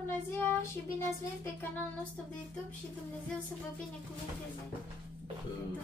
Bună ziua și bine ați venit pe canalul nostru de YouTube și Dumnezeu să vă binecuvânteze. Uh,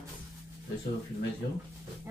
Vrei să o filmez eu?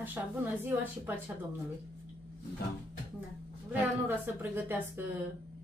Așa, bună ziua și pacea Domnului. Da. Da. Vrea Nora să pregătească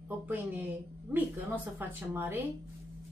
o pâine mică, nu o să facem mare,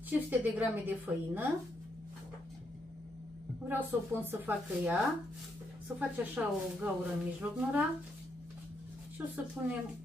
500 de grame de făină. Vreau să o pun să facă ea, să face așa o gaură în mijloc, Nora. Și o să punem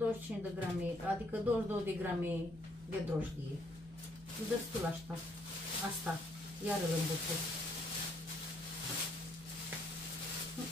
25 de grame, adică 22 de grame de drojdie. Destul asta. Asta. Iar îl îmbucesc.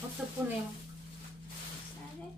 O să punem Sare.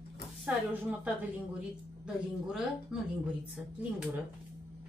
sare o jumătate de, linguri, de lingură, nu linguriță, lingură.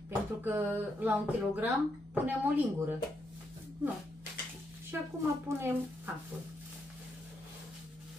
Pentru că la un kilogram punem o lingură. Nu. Și acum punem apă.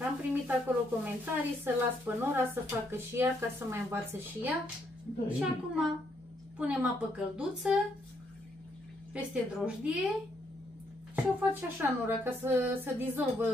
Am primit acolo comentarii să las pe Nora să facă și ea, ca să mai învațe și ea. Da, Și e bine. acum punem apă călduță peste drojdie și o faci așa, Nora, ca să se dizolvă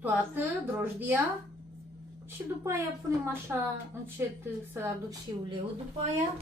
toată drojdia și după aia punem așa încet să aduc și uleiul după aia.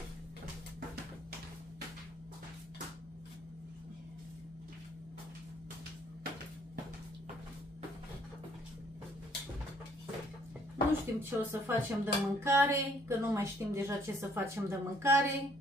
Ce o să facem de mâncare, că nu mai știm deja ce să facem de mâncare.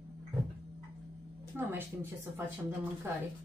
Nu mai știm ce să facem de mâncare.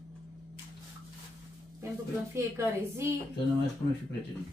Pentru că în fiecare zi Să ne mai spună și prietenii.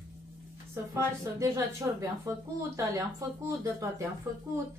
să faci, să deja ciorbe am făcut, ale am făcut, de toate am făcut.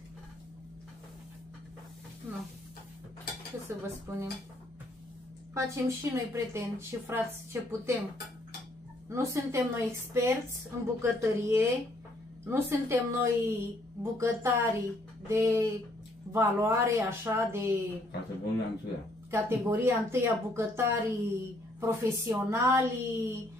Nu. Ce să vă spunem? Facem și noi, prieteni și frați, ce putem. Nu suntem noi experți în bucătărie, nu suntem noi bucătari de valoare, așa, de Categoria întâia. categoria întâia bucătarii profesionali.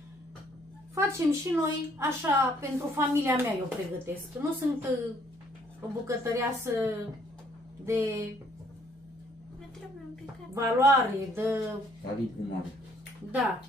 Facem și noi așa pentru familia mea eu pregătesc. Nu sunt uh, o bucătăreasă de Mai trebuie un pic apă. valoare, de... Calibru mare. Da.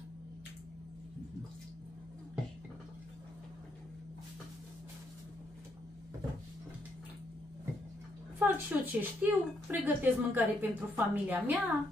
Fac și eu ce știu, pregătesc mâncare pentru familia mea.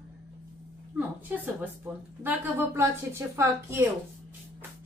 Nu, ce să vă spun. Dacă vă place ce fac eu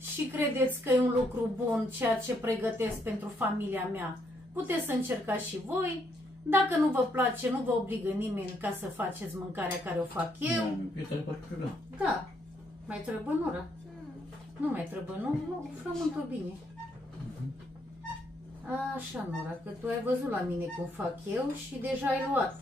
și credeți că e un lucru bun ceea ce pregătesc pentru familia mea, puteți să încercați și voi. Dacă nu vă place, nu vă obligă nimeni ca să faceți mâncarea care o fac eu. Nu, fiecare face ce vrea. Da. Mai trebuie Nora? Nu mai trebuie, nu? Nu, frământă bine. Așa, Nora, că tu ai văzut la mine cum fac eu și deja ai luat.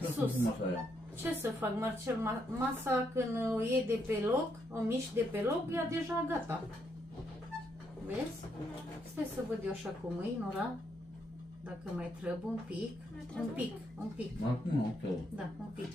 Ce Sus. să masa aia? Ce să fac, Marcel? Ma- Masa când o iei de pe loc, o miști de pe loc, ea deja gata. Vezi? Stai să văd eu așa cum e, Nora. Dacă mai trebuie un pic. Un pic, un pic. Acum nu, ok. Da, un pic.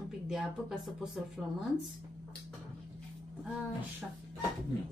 Un pic de apă ca să poți să-l flămânți. Așa. Bine.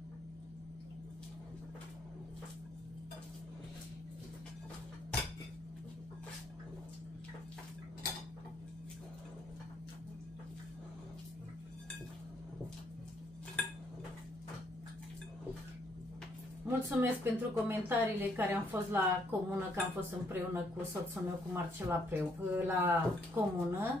Mulțumesc pentru comentariile care am fost la comună, că am fost împreună cu soțul meu, cu Marcela Preu, la comună,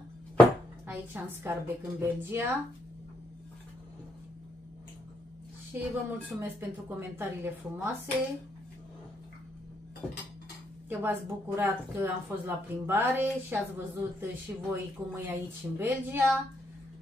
aici în Scarbec, în Belgia. Și vă mulțumesc pentru comentariile frumoase. Că v-ați bucurat că am fost la plimbare și ați văzut și voi cum e aici în Belgia.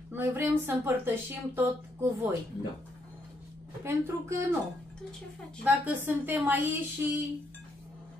Noi vrem să împărtășim tot cu voi. Da. Pentru că nu, Tu ce faci? dacă suntem aici și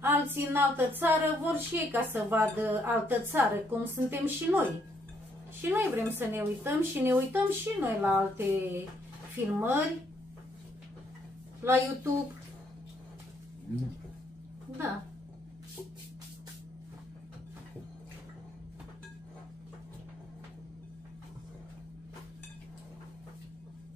alții în altă țară, vor și ei ca să vadă altă țară, cum suntem și noi. Și noi vrem să ne uităm și ne uităm și noi la alte filmări, la YouTube. Nu. Da.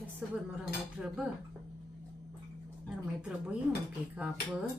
Ia să văd, nu mai trebuie. Ar mai trebui un pic apă.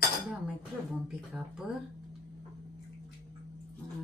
Da, mai trebuie un pic apă.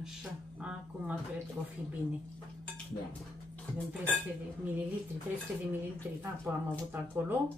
Așa, acum cred că o fi bine. Da. Avem 300 de mililitri, 300 de mililitri apă am avut acolo.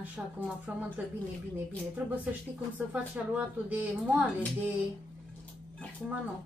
Așa, acum frământă bine, bine, bine. Trebuie să știi cum să faci aluatul de moale, de... Acum nu.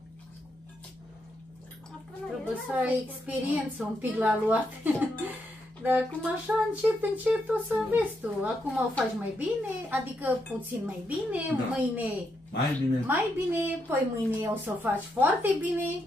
Acum nu, Trebuie eu să n-am ai făcut. experiență un pic la aluat. Dar acum așa încet, încet o să vezi tu. Acum o faci mai bine, adică puțin mai bine, Da. mâine Mai bine. mai bine, păi mâine o să o faci foarte bine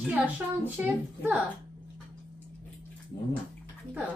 și Da, așa ok, încet, ok. da, Normal. da,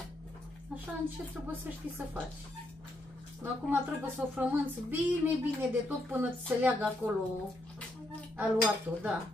așa încet trebuie să știi să faci. Acum trebuie să o frămânți bine, bine de tot până ți se leagă acolo aluatul, da.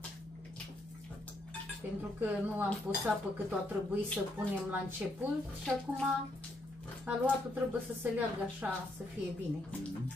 Pentru că nu am pus apă cât a trebuit să punem la început și acum aluatul trebuie să se leagă așa, să fie bine. Mhm.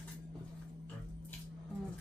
Mm.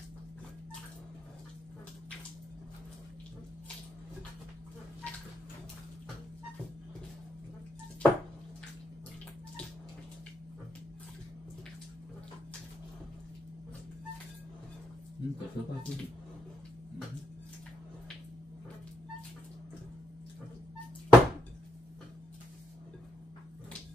Încă să fac bine.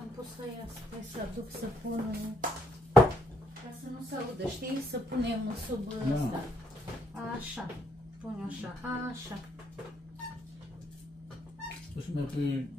Am pus aia, stai să aduc să pun, ca să nu se audă, știi? Să punem sub Da. ăsta. Așa, pun așa, așa. O să mai pui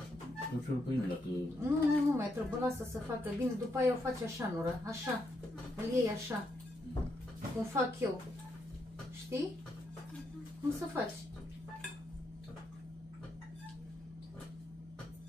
ușor pe mine dacă... Nu, nu, nu mai trebuie, lasă să facă bine, după aia o faci așa, Nora, așa, îl iei așa, cum fac eu, știi? Cum să faci?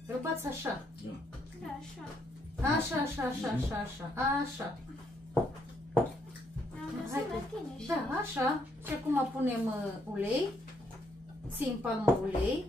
Îl bați așa, Da. Da, așa. așa, așa, așa, așa, așa, așa. Da, așa. Și acum punem uh, ulei. Țin palmă ulei.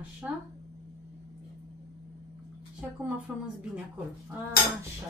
Așa. Și acum frumos bine acolo. Așa.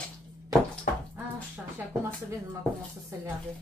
Așa. Și acum să vedem numai cum o să se leagă.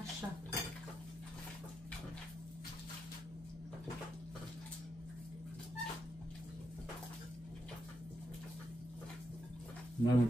Așa.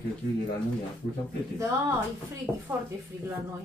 Mai multe frig la noi, a spus prieteni. Da, e frig, e foarte frig la noi.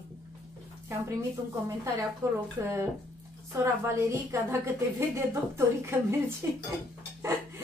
Că am primit un comentariu acolo că sora Valerica, dacă te vede doctorii că merge.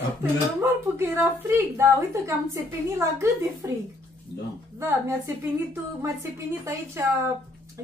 Acum, Pe normal, pentru că era frig, dar uite că am țepenit la gât de frig. da. Da, mi-a țepenit, m-a țepenit aici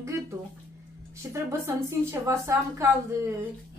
gâtul. Și trebuie să-mi țin ceva să am cald.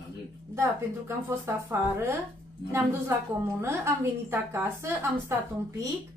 Adică, Da, pentru că am fost afară, ne-am dus la comună, am venit acasă, am stat un pic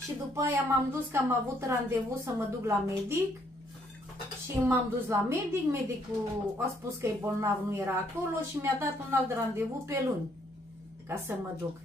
și după aia m-am dus că am avut randevu să mă duc la medic și m-am dus la medic, medicul a spus că e bolnav, nu era acolo și mi-a dat un alt randevu pe luni ca să mă duc.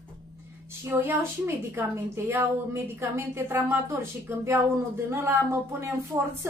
Și eu iau și medicamente, iau medicamente tramator și când beau unul din ăla mă pune în forță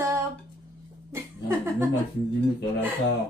da, nu mai simt nimic, ăla așa...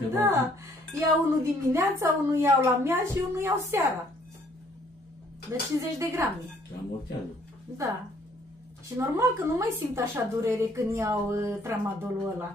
ceva- Da, iau unul dimineața, unul iau la mea și unul iau seara. De 50 de grame. Se amortează. Da. Și normal că nu mai simt așa durere când iau uh, tramadolul ăla.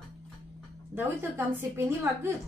Dar uite că am țepenit la gât.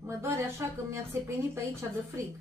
Mă doare așa că mi-a țepenit aici de frig.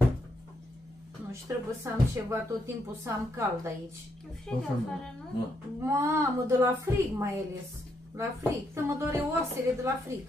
Nu, și trebuie să am ceva tot timpul, să am cald aici. E frig afară, nu? Da. Mamă, de la frig mai ales. La frig. Să mă doare oasele de la frig.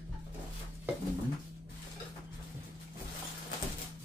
Mhm.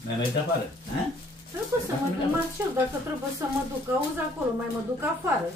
Mai mergi afară? A? Trebuie să mă Dacă duc, nu- Marcel, dacă trebuie să mă duc, auzi acolo, mai mă duc afară.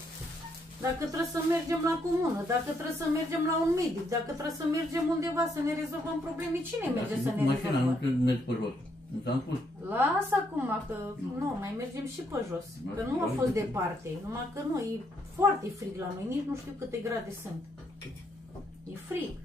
Dacă trebuie să mergem la comună, dacă trebuie să mergem la un medic, dacă trebuie să mergem undeva să ne rezolvăm probleme, cine merge să Cu ne mașina, nu rezolvăm? trebuie mergi pe jos. Nu ți-am spus? Lasă acum că nu, mai mergem și pe jos. Că nu a fost departe, numai că nu, e foarte frig la noi, nici nu știu câte grade sunt. E frig.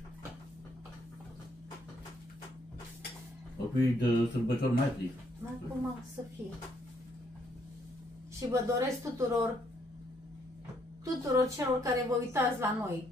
O fi de sărbători mai frig. Acum să fie. Și vă doresc tuturor, tuturor celor care vă uitați la noi.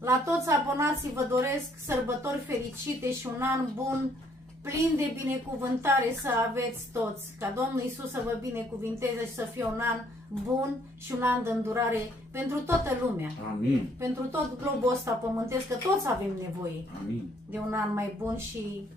La toți abonații vă doresc sărbători fericite și un an bun, plin de binecuvântare să aveți toți. Ca Domnul Isus să vă binecuvinteze și să fie un an bun și un an de îndurare pentru toată lumea. Amin. Pentru tot globul ăsta pământesc, că toți avem nevoie Amin. de un an mai bun și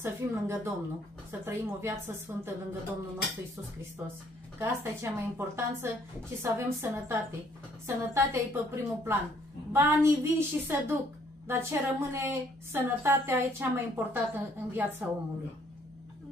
să fim lângă Domnul, să trăim o viață sfântă lângă Domnul nostru Isus Hristos. Că asta e cea mai importanță și să avem sănătate. Sănătatea e pe primul plan. Banii vin și se duc, Dar ce rămâne, sănătatea e cea mai importantă în viața omului.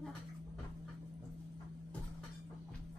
Da.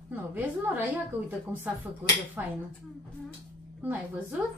Nu, vezi, Nora, ia că uite cum s-a făcut de faină. Mhm. N-ai văzut?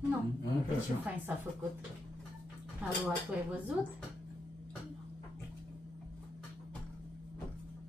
Nu. Mm, așa, Uite ce așa. fain s-a făcut. Alu, tu ai văzut?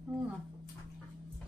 Nu.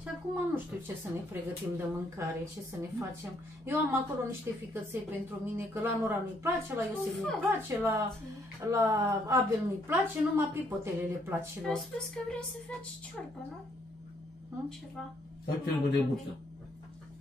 Și acum nu știu ce să ne pregătim de mâncare, ce să ne facem. Eu am acolo niște ficăței pentru mine, că la Nora nu-i place, la Iosif nu-i place, la, la Abel nu-i place, numai pipotele le place Ai lor. spus că vrei să faci ciorbă, nu? Nu? Ceva. Sau cel de burtă.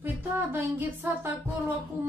Păi da, dar înghețat acolo acum,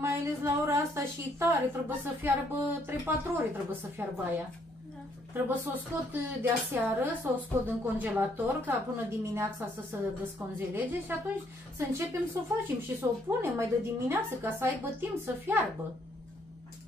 mai ales la ora asta și e tare, trebuie să fiarbă 3-4 ore, trebuie să fiarbă aia. Da. Trebuie să o scot de aseară, să o scot în congelator, ca până dimineața să se descongelege și atunci să începem să o facem și să o punem mai de dimineață ca să aibă timp să fiarbă.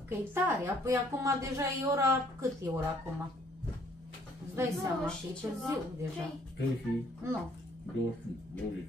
Că e tare. Apoi acum deja e ora, cât e ora acum? Îți dai Nu, seama, și e ceva. târziu deja. Trei. 3 și Nu. 25, 20.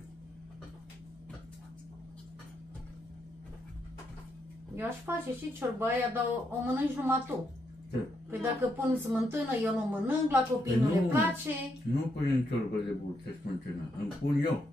Eu aș face și ciorba aia, dar o, o mănânci numai tu. Ce? Păi dacă pun smântână, eu nu mănânc, la copii Păi nu le nu. place. Nu pui în ciorbă de burtă smântână. Îmi pun eu.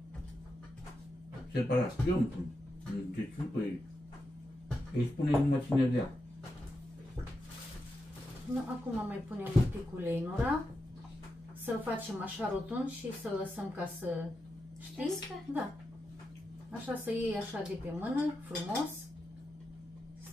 Separat. Eu îmi pun. Deci nu pui. Îi spune numai cine vrea. Nu, acum mai punem un pic ulei în ura, să-l facem așa rotund și să lăsăm ca să știi? Crezi că? Da. Așa să iei așa de pe mână, frumos.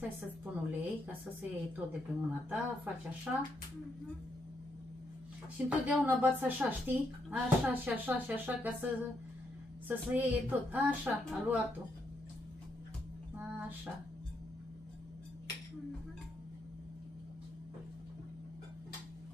Stai să-ți pun ulei, ca să se iei tot de pe mâna ta, faci așa. Mhm. Și întotdeauna bați așa, știi? Așa și așa și așa, ca să, să se iei tot. Așa, a luat-o. Așa.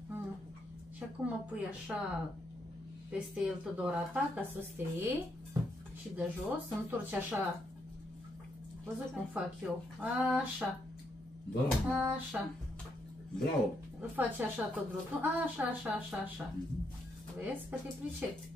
Mm. Și acum o pui așa peste el tot ora ta ca să se iei și de jos, întorci așa. Văzut cum fac eu? Așa, Da. așa. Bravo. Îl faci așa tot rotul. Așa, așa, așa, așa. Vezi că te pricepi.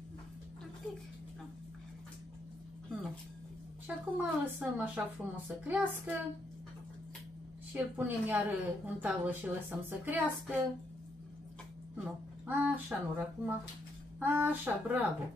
Un pic. Nu. Nu. Și acum îl lăsăm așa frumos să crească. Și îl punem iar în tavă și îl lăsăm să crească. Nu. Așa, Nora, acum. Așa, bravo.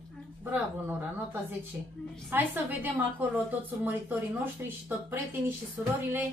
Bravo, Nora, nota 10. Mersi. Hai să vedem acolo toți urmăritorii noștri și tot prietenii și surorile.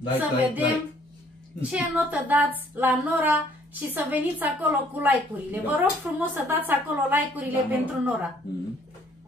Like, să like, vedem ce notă dați la Nora și să veniți acolo cu like-urile. Da. Vă rog frumos să dați acolo like-urile Da, pentru Nora. Mhm.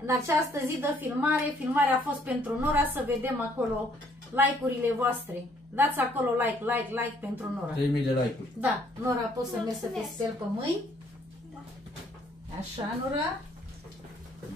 În această zi de filmare, filmarea a fost pentru Nora, să vedem acolo like-urile voastre. Dați acolo like, like, like pentru Nora. 3000 de like-uri. Da, Nora, poți să mergi să te Mulțumesc. speli pe mâini? Da. Așa, Nora?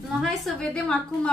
No, hai să vedem acum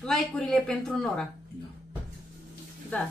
like-urile pentru Nora. Da. Da.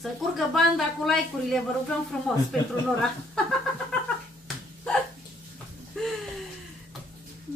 Să curgă banda cu like-urile, vă rugăm frumos pentru Nora.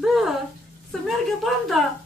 da, să meargă banda.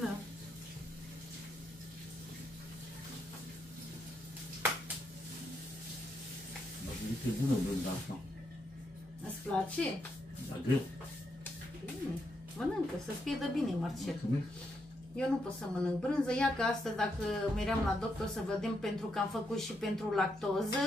Da. Dar este bună blânda asta. Îți place? Dar greu. Bine. Mănâncă, să-ți fie de bine, Marcel. Mulțumesc. Eu nu pot să mănânc brânză, ia că astăzi dacă meream la doctor să vedem pentru că am făcut și pentru lactoză,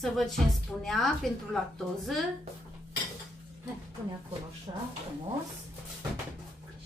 să văd ce îmi spunea pentru lactoză. Hai, pune acolo așa, frumos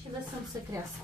și lăsăm să crească.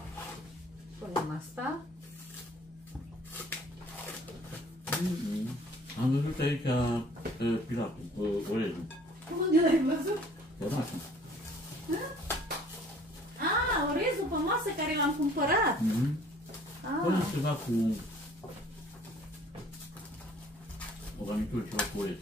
Punem asta. Mhm. Am văzut aici uh, pilatul, uh, orezul. Unde l-ai văzut? Săratul. Ah, orezul pe masă care l-am cumpărat. Mhm. Pune Ah, ceva cu o garnitură, ceva cu orez.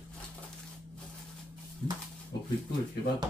Mhm. O friptură, ceva cu...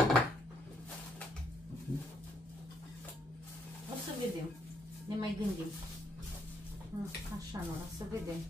o să vedem. Ne mai gândim. Mm, Așa, Nora, să vedem.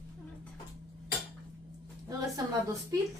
Îl lăsăm la dospit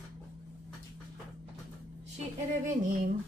și revenim.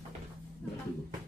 Da, sigur.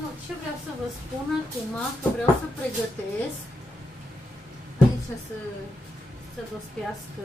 Nu, ce vreau să vă spun acum, că vreau să pregătesc aici să, să dospească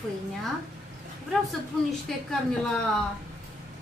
pâinea. Vreau să pun niște carne la,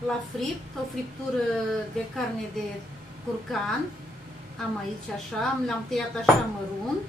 la fript, o friptură de carne de curcan. Am aici așa, le-am tăiat așa mărunt.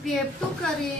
Pieptul care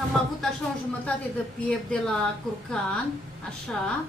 am avut așa o jumătate de piept de la curcan, așa.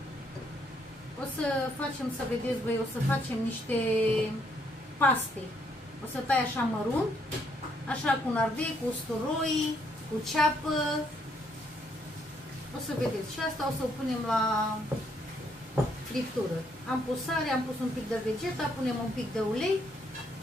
O să facem, să vedeți voi, o să facem niște paste. O să tai așa mărunt, așa cu nardei, cu usturoi, cu ceapă. O să vedeți. Și asta o să o punem la friptură. Am pus sare, am pus un pic de vegeta, punem un pic de ulei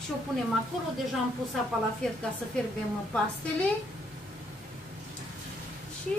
și o punem acolo. Deja am pus apa la fiert ca să fierbem pastele. Și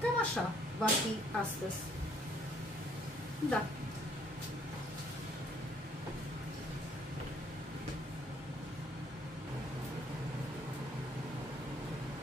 cam așa va fi astăzi. Da.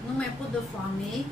Nu mai pot de foame.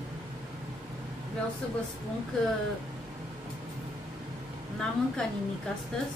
Vreau să vă spun că n-am mâncat nimic astăzi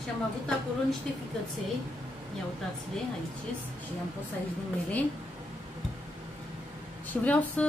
și am avut acolo niște ficăței. Ia uitați-le aici și i-am pus aici numele. Și vreau să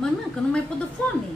mănânc, că nu mai pot de foame.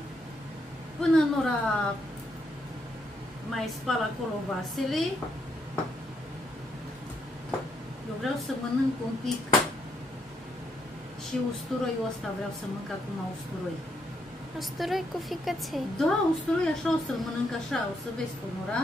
Până în ora mai spal acolo vasele. Eu vreau să mănânc un pic și usturoiul ăsta vreau să mănânc acum usturoi. Usturoi cu ficăței. Da, usturoi așa o să-l mănânc așa, o să vezi Ponora,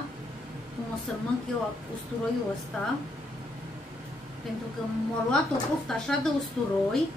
cum o să-l mănânc eu usturoiul ăsta. Pentru că m-a luat o poftă așa de usturoi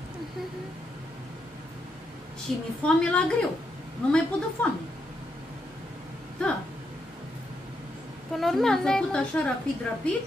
și mi-e foame la greu. Nu mai pot de foame. Da. Pe Și normal, mi-am n-ai făcut mă- așa rapid, rapid.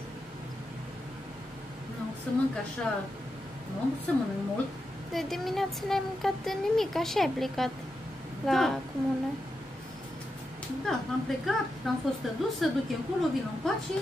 Nu, să mănânc așa, nu, să mănânc mult. de dimineață n-ai mâncat nimic, așa ai plecat la Da. comună. Da, am plecat, am fost adusă, duc încolo, vin în pace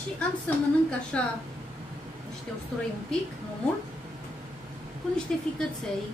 și am să mănânc așa niște usturoi un pic, nu mult, cu niște ficăței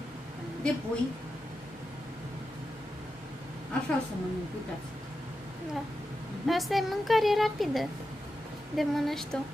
de pui. Așa o să mănânc, uitați. Da. Asta e mâncare rapidă de mănânci tu.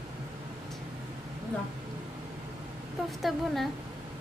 Da. Poftă bună.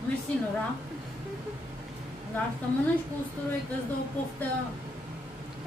Mersi, Nora. Dar să mănânci cu usturoi că-ți dă o poftă,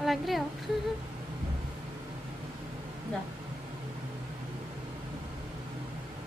La greu. da.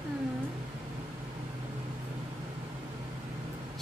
Mm.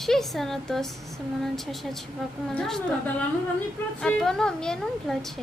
Și e sănătos să mănânci așa ceva cum Da, mănânci tu. Nora, dar la Nora nu-i place, Apă nu, mie nu-mi place.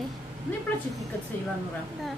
nu-i place ficăței la Nora. Da.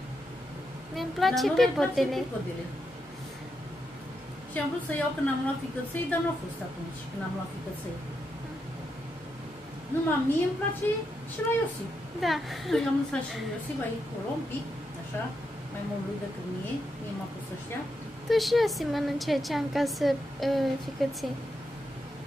Mie-mi place Dar Nora îi place pipotele. pipotele. Și am vrut să iau când am luat ficăței, dar nu a fost atunci când am luat ficăței. Numai mie îmi place și la Iosif. Da. Că eu am lăsat și lui Iosif aici acolo un pic, așa, mai mult lui decât mie. Mie m-a pus ăștia. Tu și eu si mănânci ce în casă uh, ficății.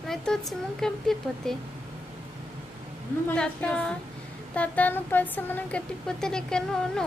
Noi toți mâncăm pipote. Nu mai Tata, tata nu poate să mănâncă pipotele că nu, nu,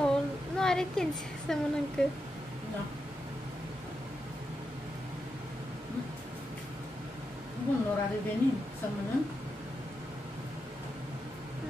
nu are timp să mănâncă. Da. Bun, Nora, revenim să mănânc.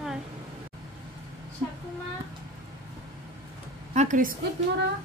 Hai. Și acum, A crescut, Nora?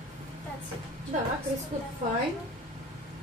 dați. Da, a crescut fain.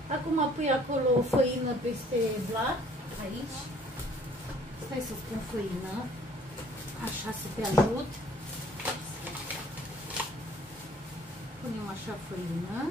Acum pui acolo o făină peste blat, aici. Stai să spun făină. Așa să te ajut. Punem așa făină.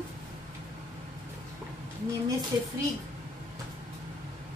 Mie mi-este frig.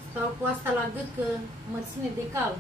Stau cu asta la gât că mă ține de cal.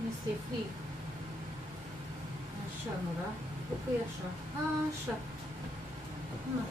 Mi-este frig. Așa, Nora. O pui așa. Așa. Na.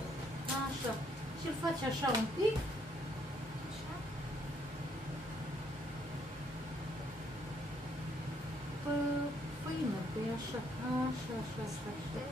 Așa. Și îl faci așa un pic. Așa. Pe făină, pui așa. Așa, așa, așa, așa.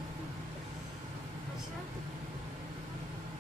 Așa.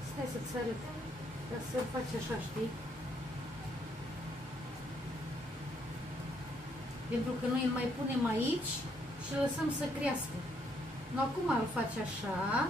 Stai să-ți arăt. Ca să-l faci așa, știi? Pentru că noi îl mai punem aici și îl lăsăm să crească. Nu acum îl faci așa,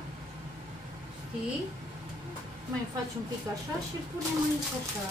știi? Mai faci un pic așa și îl punem aici așa.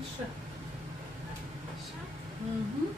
Așa. Așa. Mhm.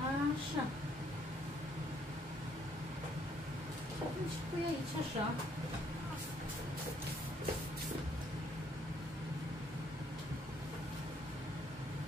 Așa. Și atunci pui aici așa.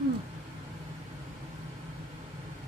Nu.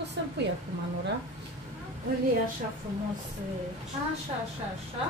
O să-l pui acum, Nora. Îl iei așa frumos, așa, așa, așa.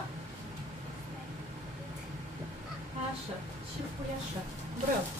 Așa. Și îl pui așa. Bravo.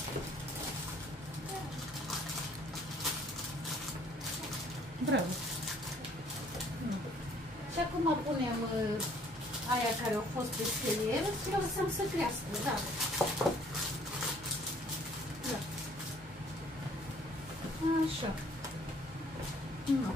Bravo. Nu. Și acum punem uh, aia care a fost pe scalier și o lăsăm să crească, da. Da. Așa. Nu.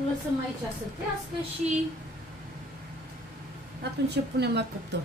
O lăsăm aici să crească și atunci punem la cuptor.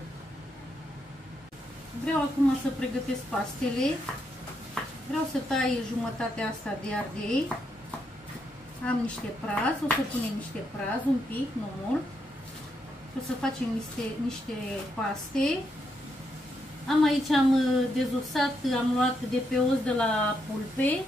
Vreau acum să pregătesc pastele. Vreau să tai jumătatea asta de ardei. Am niște praz, o să punem niște praz, un pic, nu mult. Și o să facem niște, niște paste. Am aici, am uh, dezusat, am luat de pe os de la pulpe,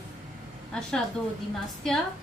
așa două din astea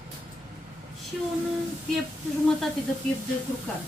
și un piept, jumătate de piept de curcan.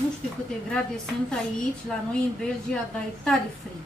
Nu știu câte grade sunt aici, la noi în Belgia, dar e tare frig.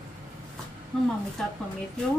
Nu m-am uitat pe meteo.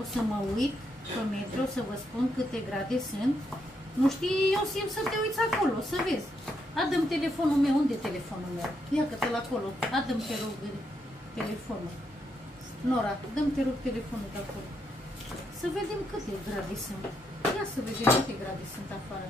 O să mă uit pe meteo să vă spun câte grade sunt. Nu știi, eu simt să te uiți acolo, să vezi. Adăm telefonul meu. Unde e telefonul meu? Ia că te-l acolo. Adăm te rog telefonul. Nora, dăm te rog telefonul de acolo. Să vedem câte grade sunt. Ia să vedem câte grade sunt afară.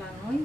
La noi.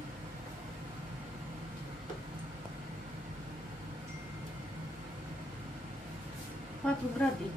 4 grade.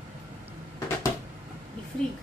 E frig.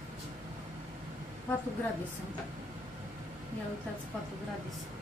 4 grade sunt. Ia uitați, 4 grade sunt.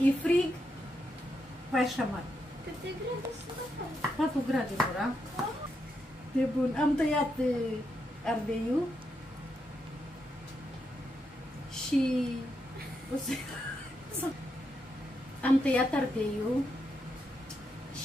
E frig? Păi așa mare. Câte grade sunt afară? 4 grade, Nora. E bun. Am tăiat uh, ardeiul și o să... Am tăiat ardeiul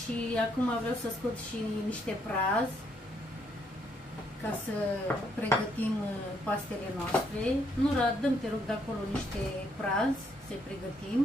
și acum vreau să scot și niște praz ca să pregătim uh, pastele noastre. Nu, dăm te rog de acolo niște praz să pregătim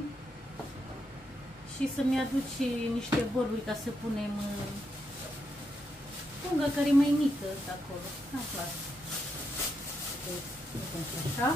și să-mi aduci niște boluri ca să punem punga uh, care e mai mică de acolo. Am place. Deci, așa.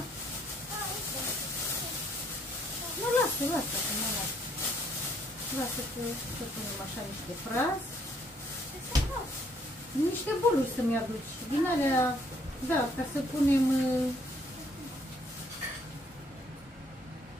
Nu, lasă, lasă, nu lasă. Lasă că să punem așa niște fraz. Niște boluri să-mi aduci. Din alea, da, ca să punem uh,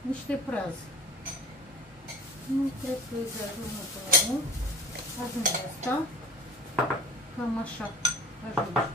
niște praz. Nu cred că îți ajung până mult. Ajunge asta. Cam așa ajunge.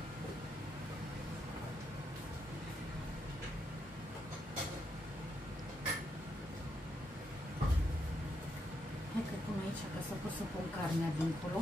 ca să pot să pun carnea dincolo.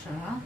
Așa.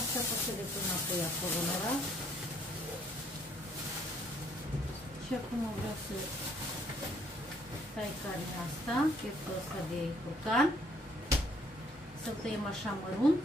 Așa pot să le pun apoi acolo, Nora. Și acum vreau să tai carnea asta, pieptul ăsta de curcan. Să tăiem așa mărunt.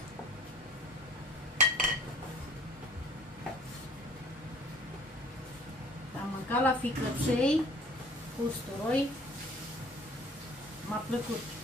Am mâncat la ficăței cu usturoi M-a plăcut.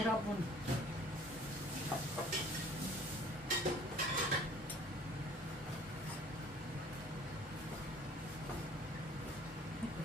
Era bun.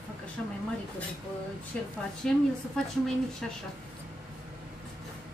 fac așa mai mare, că după ce îl facem, el să face mai mic și așa.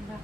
Da.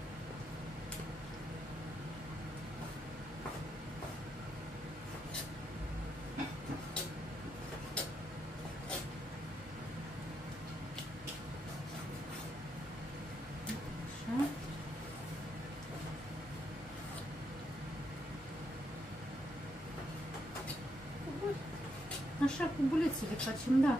Așa cu bulețele facem, da.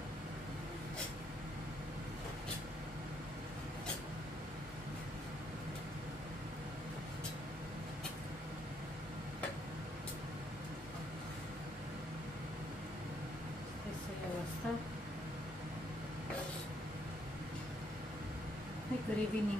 Stai să iau asta. Hai că revenim.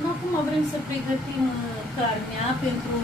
Nu, Acum vrem să pregătim uh, carnea pentru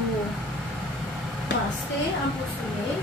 paste. Am pus ulei.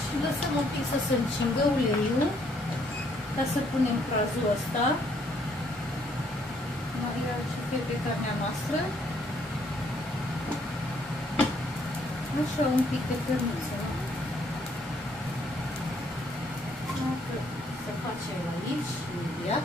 Și lăsăm un pic să se încingă uleiul ca să punem prazul ăsta. Maria ce fie carnea noastră. Așa un pic de cărniță. Să facem aici, imediat.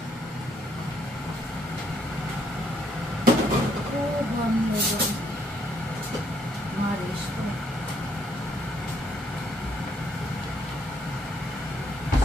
O, Doamne, Doamne. Mare ești tu.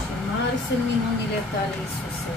Și mari sunt minunile tale, Iisuse.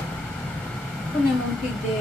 Punem un pic de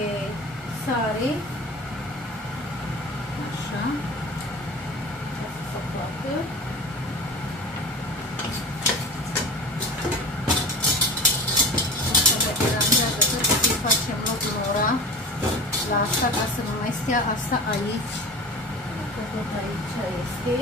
sare. Așa. Ca să se facă. Asta de aranjează tot să facem loc Nora la asta ca să nu mai stea asta aici. Că tot aici este.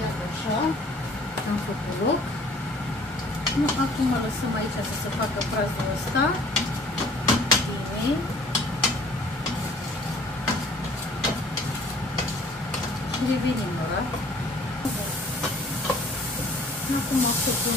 Iată așa. Am făcut loc. Nu, acum lăsăm aici să se facă prazul ăsta. Bine. Și revenim, Nora. Acum o să pun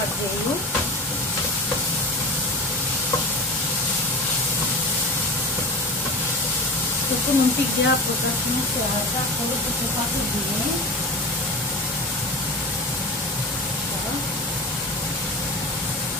ardeiul. Să pun un pic de apă ca să nu se arde acolo să se facă bine.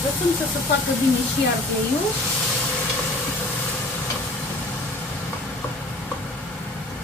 Da. Lăsăm să se facă bine și ardeiul.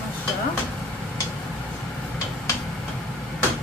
Așa.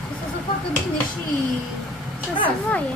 Și să se facă bine și Să se prazul. moaie.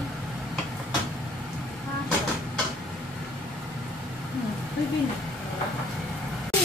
Așa. Nu, e bine.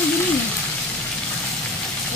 E de mine.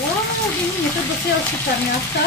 Wow, de mine. Trebuie să iau și carnea asta.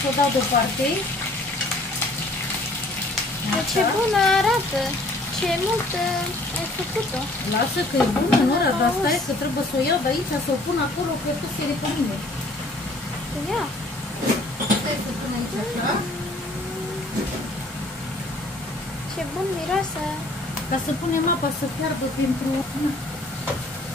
Să o dau deoparte. Dar ce bună arată. Ce mult uh, ai făcut-o. Lasă că e bună, Nora, dar stai că trebuie să o iau de aici, să o pun acolo, că tu se pe mine. Ia. Stai să pun aici așa, Ce bun miroase. ca să punem apa să fiarbă pentru... Na.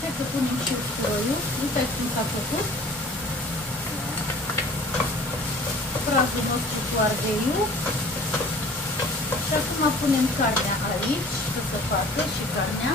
Hai să punem și usturoiul. Uite cum s-a făcut. Prazul nostru cu ardeiul. Și acum punem carnea aici, să se facă și carnea.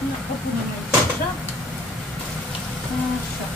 Nu, o punem aici, așa. Așa.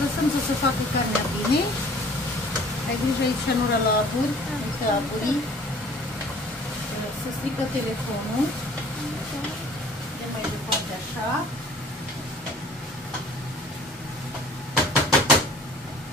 Lăsăm să se facă carnea bine. Ai grijă aici nu la aburi, uite aburii. Se strică telefonul. De mai departe așa.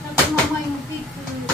Acum mai un pic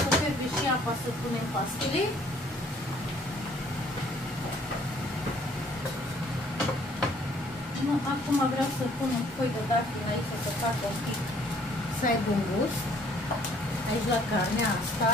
să fierbe și apa să punem pastele. Nu, acum vreau să pun un foi de daftin aici să facă un pic să aibă un gust. Aici la carnea asta.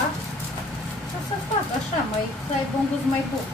Și o să fac așa, mai, să aibă un gust mai bun.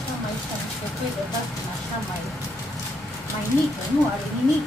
Și am aici niște foi de daftin așa mai, mai mică, nu are nimic.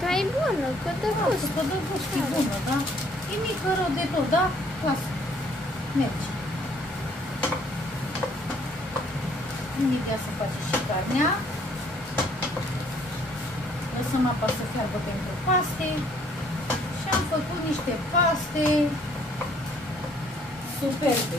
Dar e bună, că te Da, gust. să dă gust, e bună, da? E mică rău de tot, da? Lasă. Merge. Imediat să face și carnea. Lăsăm apa să fiarbă pentru paste. Și am făcut niște paste superbe,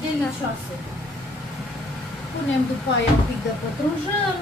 delicioase. Punem după aia un pic de pătrunjel,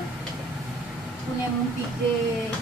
punem un pic de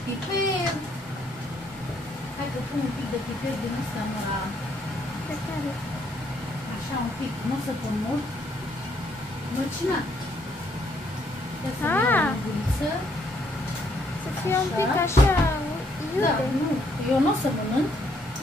piper. Hai că pun un pic de piper din ăsta la Pe care? așa un pic, nu o să pun mult. Măcinat. Ia să Ah. iau o guriță. Să fie un Așa. pic așa Da, iute. nu, eu nu o să mănânc.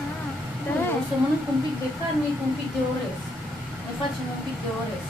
Ah, Da. da. O să mănânc un pic de carne cu un pic de orez. Ne facem un pic de orez.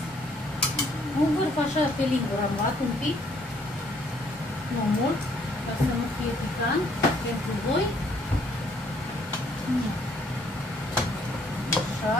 Un vârf așa pe lingură am luat un pic. Nu mult, ca să nu fie picant pentru voi. Așa.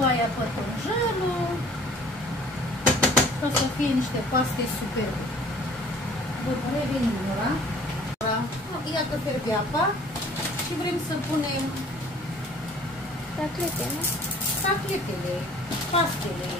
După aia pătrunjelul, ca să fie niște paste superbe. Bun, revenim la Ia că ferbe apa și vrem să punem Raclete, nu? sacletele, pastele.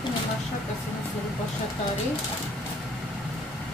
Punem așa ca să nu se rupă așa tare.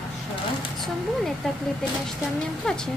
Așa. Sunt bune tacletele ăștia, mie-mi place.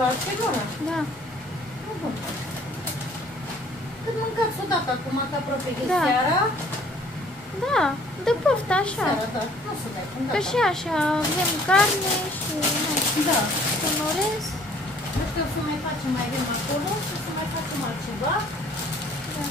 La celora. Da. Nu bun. Când mâncați odată acum, că aproape de Da. seara, Da, de poftă așa. seara, da, nu se mai pun Că gata. și așa avem carne și nu, Da. sonorez. Nu știu să mai facem, mai avem acolo și să mai facem altceva. Da.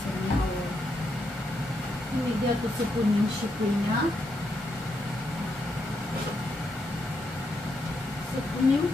Să iau... Imediat o să punem și pâinea. Să punem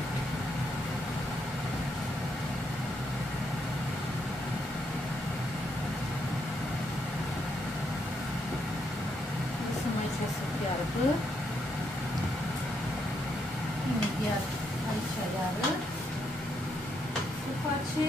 Lăsăm aici să fiarbă. Imediat aici iară. Se face.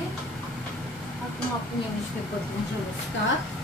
Acum punem niște pătrunjel uscat.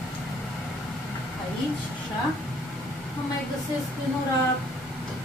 Aici, așa. Nu mai găsesc în ora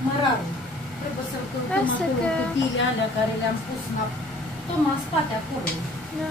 mărarul. Trebuie să-l călcăm Lasă acolo că- cutiile alea care le-am pus în ap- Tocmai în spate acolo. Da.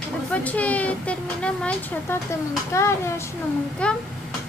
Trebuie După să le ce călcăm. terminăm aici toată mâncarea și nu mâncăm,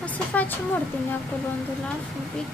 o să facem ordine acolo unde las un pic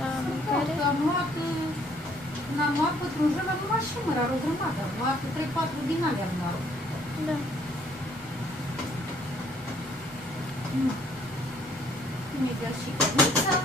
la mâncare. Da, am luat, uh, când am luat pătrunjel, am luat și mărar o grămadă. Am luat 3-4 din alea am luat. Da. Nu. Imediat și cănița,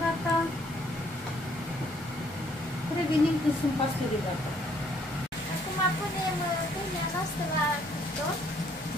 gata. Revenim când sunt pastele gata. Acum punem uh, pâinea noastră la cuptor.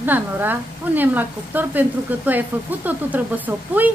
Da, Nora, punem la cuptor pentru că tu ai făcut-o, tu trebuie să o pui.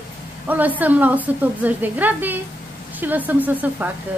O lăsăm la 180 de grade și lăsăm să se facă.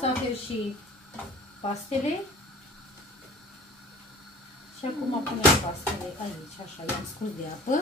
Să avem și pastele. Și acum punem pastele aici, așa, i-am scurs de apă.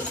O să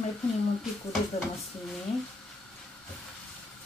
mai punem un pic ulei de măsline.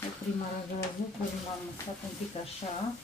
O prima ragazul, care l-am lăsat un pic așa,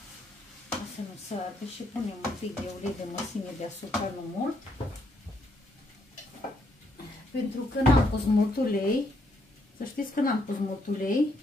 ca să nu se arde și punem un pic de ulei de măsline deasupra, nu mult. Pentru că n-am pus mult ulei, să știți că n-am pus mult ulei,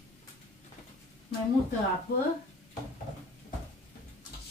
mai multă apă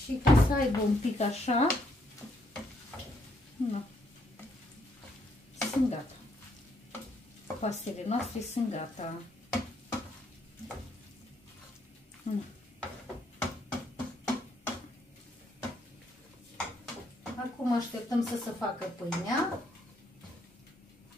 și ca să aibă un pic așa, nu. sunt gata. Pastele noastre sunt gata. Nu. Acum așteptăm să se facă pâinea.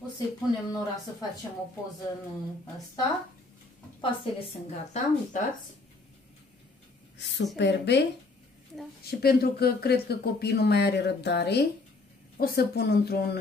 O să-i punem Nora să facem o poză în ăsta. Pastele sunt gata, uitați. Superbe. Da. Și pentru că cred că copiii nu mai are răbdare, o să pun într-un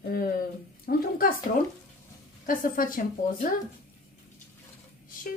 uh, într-un castron ca să facem poză și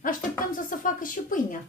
așteptăm să se facă și pâinea.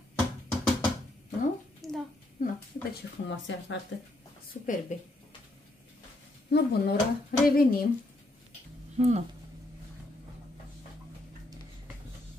Nu? Da. Nu, uite ce frumoase arată. Superbe. Nu, bun, Nora, revenim. Nu.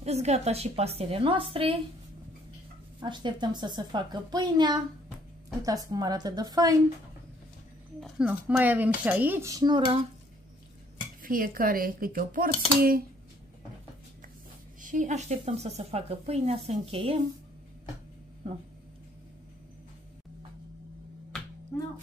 Îți gata și pastele noastre. Așteptăm să se facă pâinea. Uitați cum arată de fain. Nu, mai avem și aici, Nora. Fiecare câte o porție. Și așteptăm să se facă pâinea, să încheiem. Nu. Nu.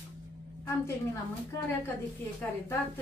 Am terminat mâncarea, ca de fiecare dată.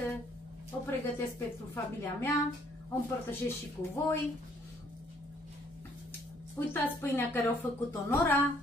O pregătesc pentru familia mea. O împărtășesc și cu voi. Uitați pâinea care au făcut-o Nora.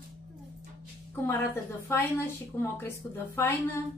Cum arată de faină și cum au crescut de faină.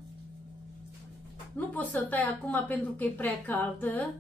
Nu pot să tai acum pentru că e prea caldă.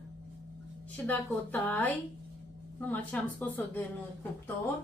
și dacă o tai, numai ce am scos-o din cuptor,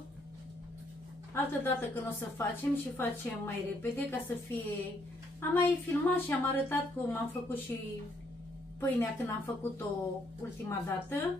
altă dată când o să facem și facem mai repede ca să fie... Am mai filmat și am arătat cum am făcut și pâinea când am făcut-o ultima dată,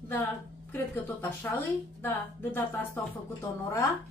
dar cred că tot așa îi, dar de data asta au făcut-o Nora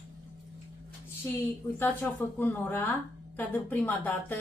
și uitați ce au făcut Nora, ca de prima dată,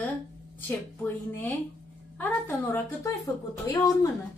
ce pâine. Arată Nora că tu ai făcut-o, ia-o în mână.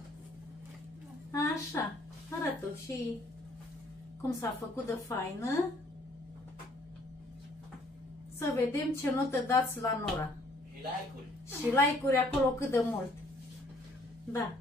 Așa, arată și cum s-a făcut de faină. Să vedem ce notă dați la Nora. Și like-uri. Și like-uri acolo cât de mult. Da.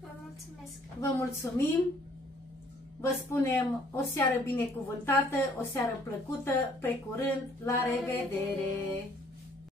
Vă mulțumesc. Vă mulțumim. Vă spunem o seară binecuvântată, o seară plăcută, pe curând, la revedere!